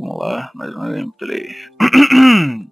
Vamos lá, mais uma gameplay.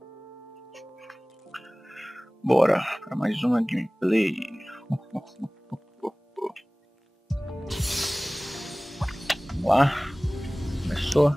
Bora para mais uma gameplay. Vamos lá. Começou.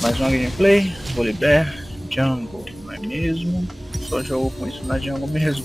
mais uma gameplay. Volibear, Jungle, não é mesmo? Só jogo com isso na Jungle mesmo.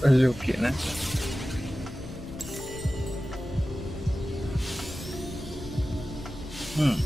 Fazer o que, né? Hum.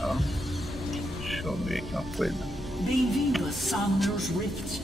Ó. Deixa eu ver aqui uma coisa. Bem-vindo a Summoner's Rift.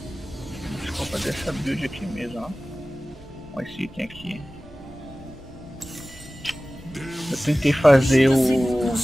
Desculpa dessa build aqui mesmo, ó. Olha esse item aqui. Eu tentei fazer o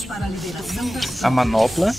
a manopla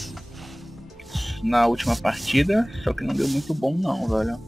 na última partida, só que não deu muito bom não, velho.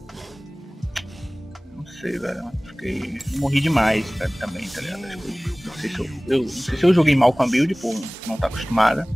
Não sei, velho. Fiquei. Morri demais sabe, também, tá ligado? Eu- Não sei, se eu, eu- não sei se eu joguei mal com a build, por não estar acostumada.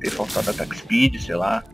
Ter faltado attack speed, sei lá.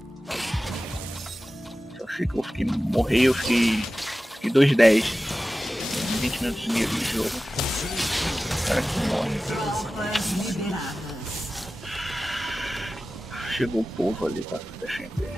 Só sei que eu fiquei. Morri, eu fiquei. Fiquei 2-10. em 20 minutos e meio de jogo. Cara que morre. Chegou o povo ali pra defender.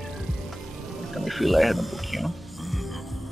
Também fui lerdo um pouquinho.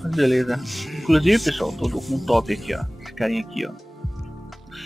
Beleza. Inclusive, pessoal, tô com um top aqui, ó. Esse carinha aqui, ó.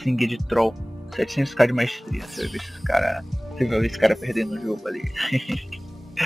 Sing de Troll. 700k de maestria. Você vai ver esses cara. Você vai ver esse cara perdendo o jogo ali.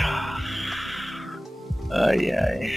ai ai.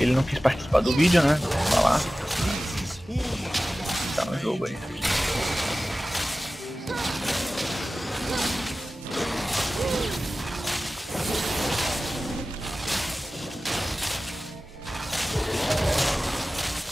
Ele não quis participar do vídeo, né? Falar. Tá no jogo aí.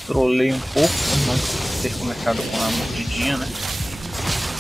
Trolei um pouco não ter começado com a mordidinha, né?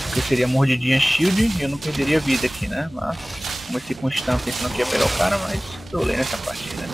Porque seria mordidinha shield e eu não perderia vida aqui, né? Mas comecei com stun pensando que ia pegar o cara, mas trolei nessa partida.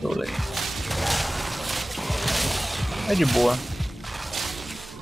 Trolei. É de boa.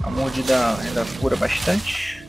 A mordida ainda cura bastante.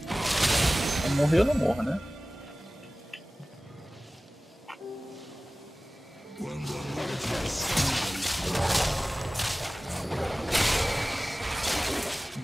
Se morrer eu não morro, né?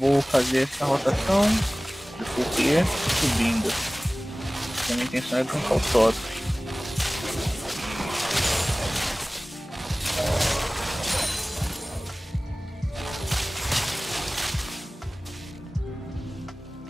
Vou fazer essa rotação de clear subindo. A minha intenção é brincar o top.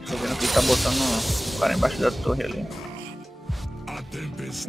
Tô vendo que ele tá botando o cara embaixo da torre ali.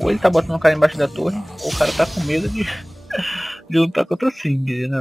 Ou ele tá botando o cara embaixo da torre, ou o cara tá com medo de, de lutar contra o Sing, né,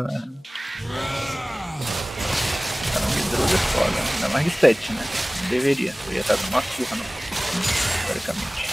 é foda. Ainda mais de 7, né? Deveria. Eu ia estar dando uma surra no teoricamente.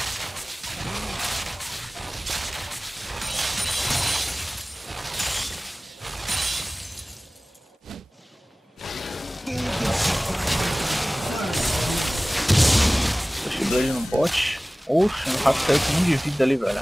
Blood no bot. Oxa, o rato saiu com um de vida ali, velho.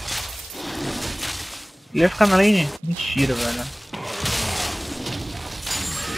Ele ia ficar na lane? Mentira, velho.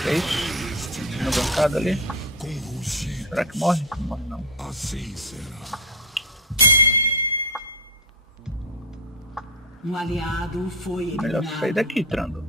É isso? Uma bancada ali. Será que morre? Não morre não. Assim será. Um aliado foi Melhor eliminado. sair daqui, Trando.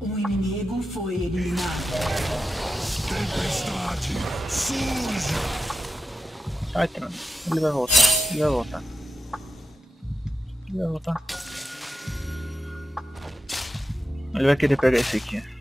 Um inimigo foi eliminado. Tempestade surge. Sai, Trando. Ele vai voltar. Ele vai voltar. Ele vai voltar. Ele vai querer pegar esse aqui.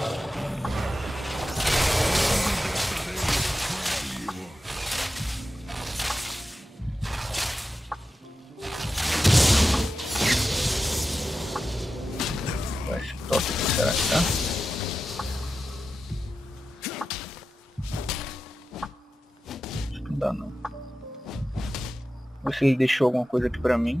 Ele deixou alguma coisa aqui pra mim.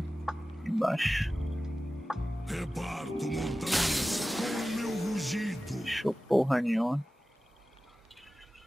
Embaixo. Porra nenhuma.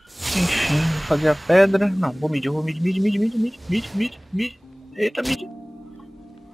Enfim, vou fazer a pedra. Não, vou mid, eu vou mid, mid, mid, mid, mid, mid, mid, mid. Eita, mid.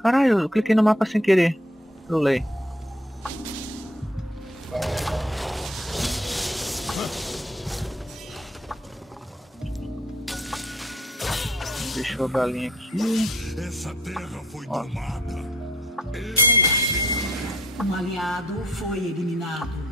Caralho, eu cliquei no mapa sem querer. Trolei. Deixou a galinha aqui. Essa terra foi Ó. tomada. Um aliado foi eliminado.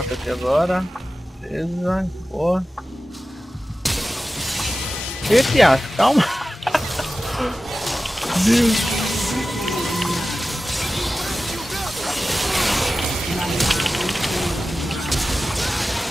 Aqui agora. Beleza, boa. Esse aço, calma. Deus.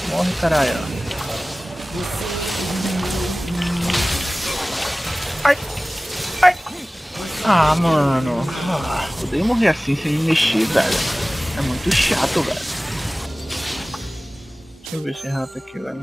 Morre, caralho. Ai. Ai. Ah, mano. Ah, odeio morrer assim sem me mexer, velho. É muito chato, velho. Deixa eu ver esse rato aqui, velho.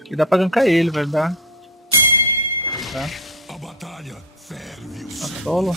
Aqui dá pra gankar ele, vai dar. Tá. A batalha ferve o solo.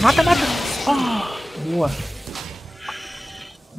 Mata, mata! Ah, boa.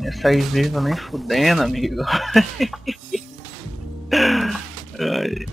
Ia sair vivo nem fudendo, amigo. Ai.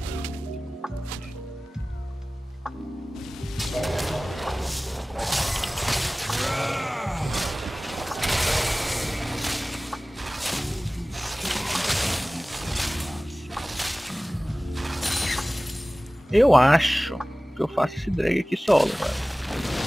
Eu acho que eu faço esse drag aqui solo, velho.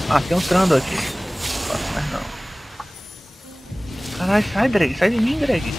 Ah, tem um trando aqui. Não faço mais não. Caralho, sai drag, sai de mim, drag.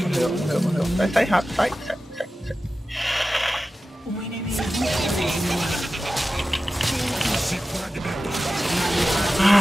Morreu, morreu, morreu. Sai, sai rápido, sai,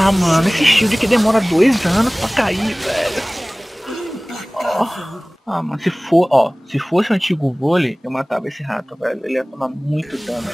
Ah, mano, esse shield que demora dois anos pra cair, velho. Ó. Ah, mano, se for, ó, se fosse o antigo vôlei, eu matava esse rato, velho. Ele ia tomar muito dano.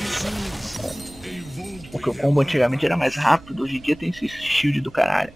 Porque o combo antigamente era mais rápido, hoje em dia tem esse shield do caralho.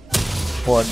Foda.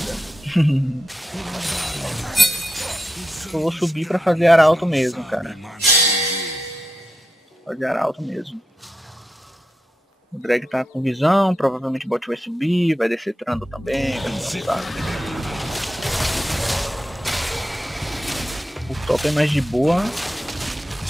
eu vou subir pra fazer arauto mesmo, cara. Fazer arauto mesmo. O drag tá com visão, provavelmente o bot vai subir, vai descer trando também, vai um. O top é mais de boa.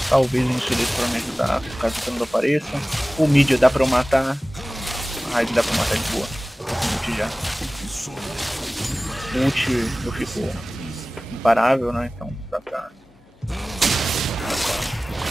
Talvez o insulito pra me ajudar, caso o trando apareça. O mid dá pra eu matar. A raid dá pra matar de boa. Tô com ult já. Ult eu fico imparável, né? Então dá pra.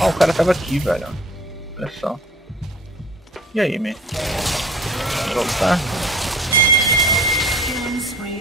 Ah, o cara tava aqui, velho. Olha só. E aí, man?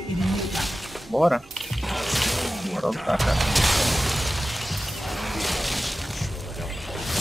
Inimigo. Bora? Bora lutar, cara.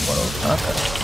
Bora lutar, cara.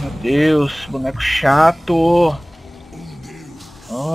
Meu Deus, boneco chato.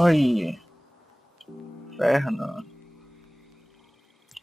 Ai. Inferno.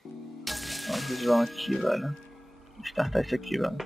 Uma visão aqui, velho. Startar esse aqui, velho.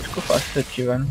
Acho que eu faço isso aqui, velho.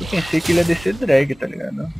Eu pensei que ele ia descer drag, tá ligado?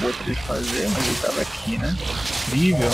Boa pra ele fazer, mas ele tava aqui, né? Incrível.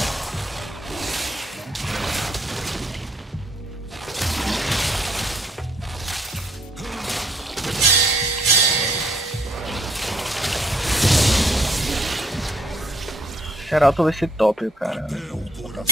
Seralto vai ser top, cara. É. Bora.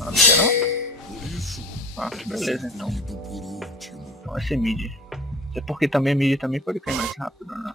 Ah, não quer não? Por isso, Ah, beleza então. Então vai ser mid. Até porque também mid também pode cair mais rápido, né?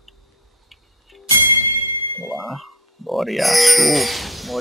Vamos lá.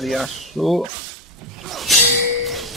Yasuo.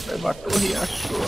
Vai bater o Yasuo.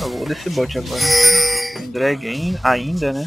Eu vou desse bot agora. Tem drag ain- ainda, né?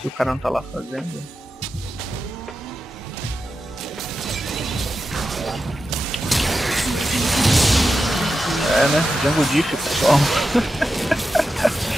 Se o cara não tá lá fazendo. É, né? Jungle Diff, pessoal.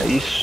É isso.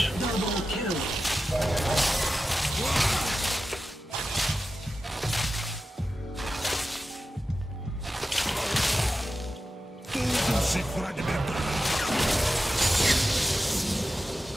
Se fragmentará.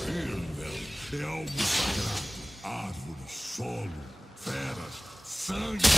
Irvel é algo sagrado. Árvore, solo, feras, sangue.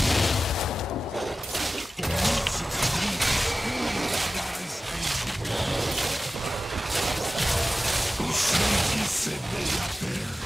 Comícios, O sangue semeia a terra.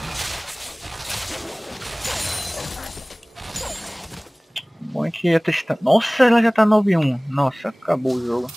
Bom é que ia testar. Nossa, ela já tá 9-1. Nossa, acabou o jogo.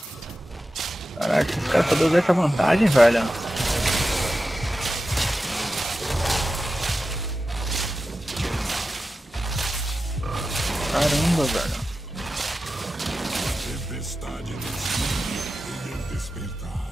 Caralho, esses caras só deu essa vantagem, velho. Caramba, velho.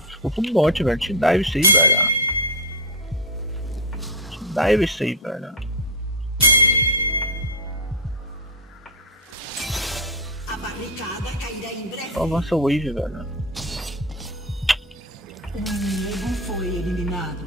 Desculpa o bot, velho. Te dive isso aí, velho. Te dive isso aí, velho. Só avança o wave, velho. Um inimigo foi eliminado.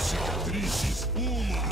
Cicatrizes. Uma.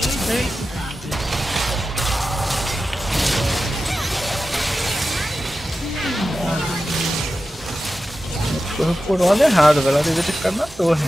Correu por lado errado, velho. Ela devia ter ficado na torre.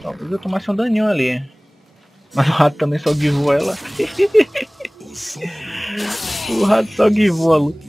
Talvez eu tomasse um daninho ali. Mas o rato também só guivou ela. O rato só guivou a luta.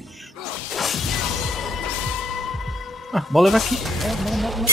Ah, vou levar aqui. É, não, não, não.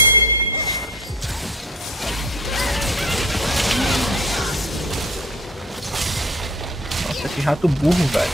Nossa, que rato burro, velho.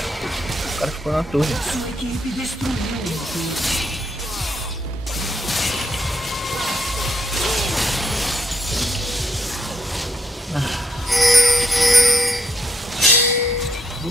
O cara ficou na torre.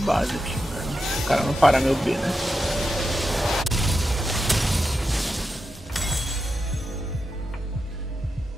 Do básico, velho. O cara não parar meu B, né?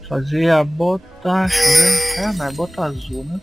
Fazer a bota. Deixa eu ver. É, não é bota azul, né?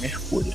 Mercúrio.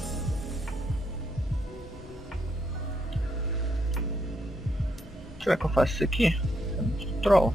Será que eu faço isso aqui? É muito troll.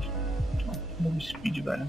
Move speed, velho.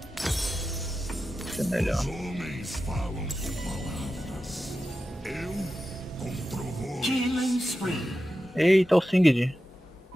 Vai ser melhor. Os homens falam Eita, o Singed.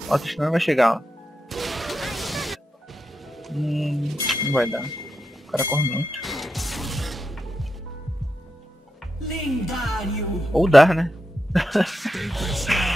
Ó, o não vai chegar, ó. Hum, não vai dar. O cara corre muito. Lendário. Ou dá, né?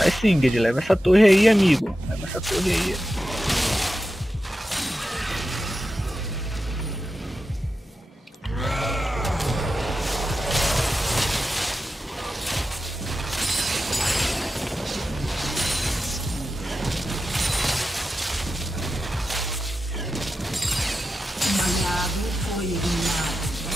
Vai Singed, leva essa torre aí, amigo. Leva essa torre aí.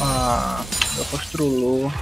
Ah, já.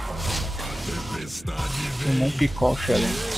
Tempestade Tomou um picoff ali.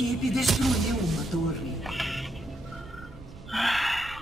Equipe destruiu uma torre.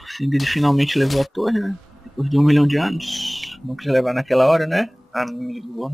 O Singed finalmente levou a torre, né? Depois de um milhão de anos. Não quis levar naquela hora, né? Amigo.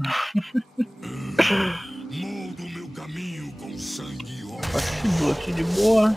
Moldo meu caminho com sangue e aqui de boa.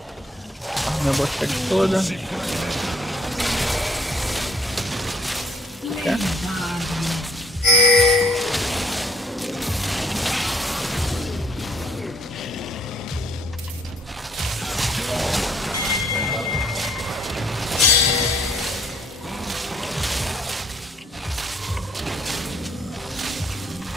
Arrumo minha bosta toda. Quer?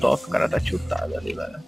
top, o cara tá tiltado ali, velho.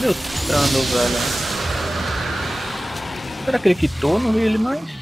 Meu tá trando velho. Será que ele quitou? Não vi ele mais.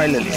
Olha ele ali.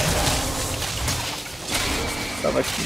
Tava aqui.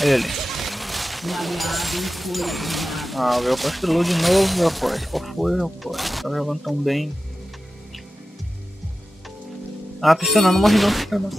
Olha ele ali. Ah, o meu estrelou de novo, meu pai. Qual foi, meu pai? Tá jogando tão bem. Ah, Tristana, não morre não, Tristana.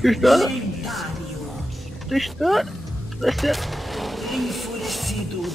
Tristana. Tristana. Descendo. Enfurecido.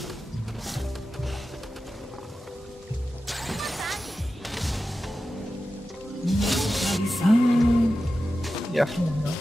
E não.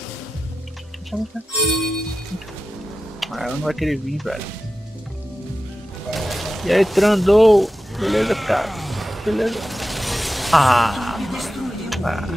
Deixa eu ver. Ah, ela não vai querer vir, velho. E aí, Trandou. Beleza, cara. Beleza. Ah, ah.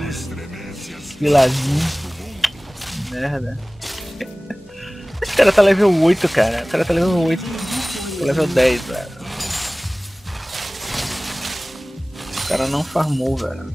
Merda. Esse cara tá level 8, cara. O cara tá level 8. Tô level 10, velho. O cara não farmou, velho.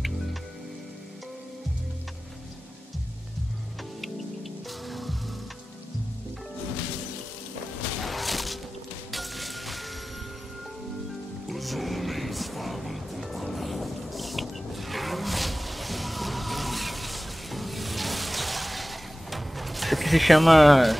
Se chama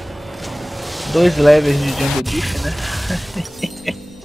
dois levels de Jungle Diff, né?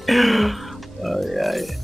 ai ai.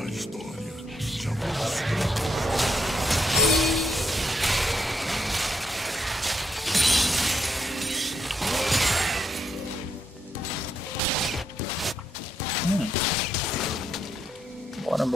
A história já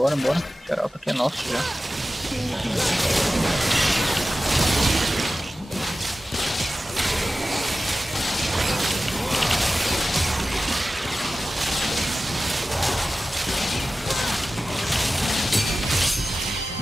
Bora, bora. Geraldo aqui é nosso já.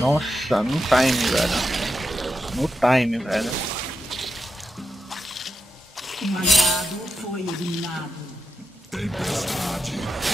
Nossa, no time, velho. No time, velho. Um aliado foi eliminado. Tempestade.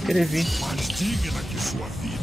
Vai querer vir. Mais digna que sua vida.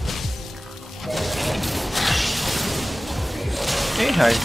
Ei, Raiden.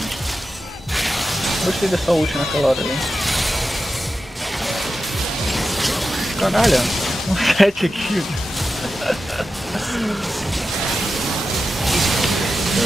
Gostei dessa ult naquela hora ali. Caralho, um 7 aqui.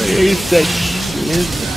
E aí, 7. Beleza.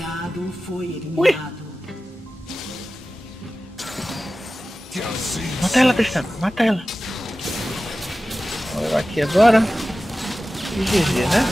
Aliado foi eliminado. Assim Mata ela, Tristana. Mata ela. Levar aqui agora. E GG, né?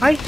Ai!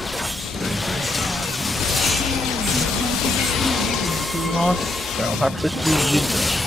Nossa, o rato foi explodido.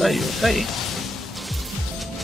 Saiu, saiu.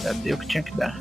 Já deu o que tinha que dar.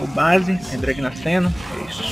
O base, tem drag nascendo. É isso.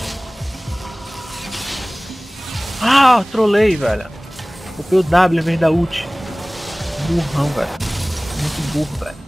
Ah, trolei, velho. O W em vez da ult. Burrão, velho. Muito burro, velho.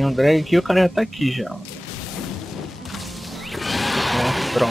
Tem um drag aqui o cara já tá aqui já. Monstrão.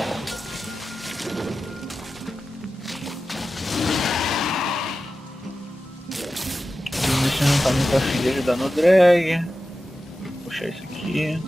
Não tá muito afim de ajudar no drag. Vou puxar isso aqui.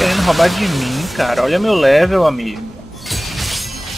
Querendo roubar de mim, cara. Olha meu level, amigo.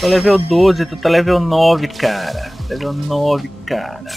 Tô level 12, tu tá level 9, cara. Level 9, cara.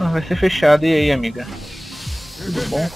Ah, vai ser fechado. E aí, amiga? Tudo bom?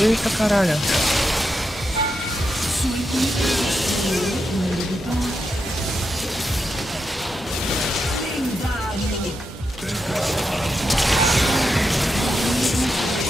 Eita caralho.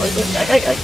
Ai, ai, ai, ai.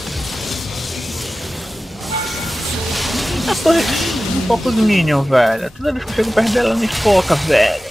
Ah, porra, um pouco do Minion, velho. Toda vez que eu chego perto dela, ela me foca, velho.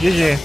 GG.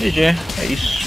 GG, é isso.